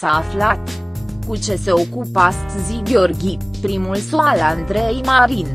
S-a aflat. Cu ce se ocupă astăzi Gheorghi, primul soal Andrei Marin.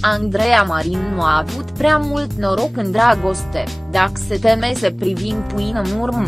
Andreea Marin nu a avut prea mult noroc în dragoste, dacă se temese privind puină în urmă.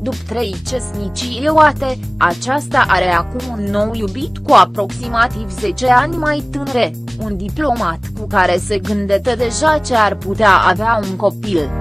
După trei cesnicii eroate, aceasta are acum un nou iubit cu aproximativ 10 ani mai tânre, un diplomat cu care se gândește deja ce ar putea avea un copil.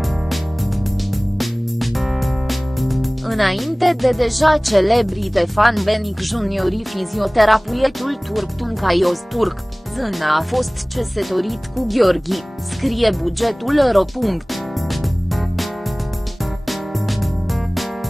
Înainte de deja celebrite fan Benic Juniori fizioterapeutul turc Tuncaios Turc, Zâna a fost cesătorit cu Gheorghi, scrie bugetul ro.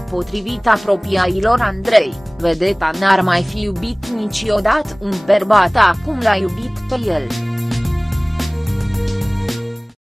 Potrivit apropiailor Andrei, vedeta n-ar mai fi iubit niciodată un bărbat acum l-a iubit pe el.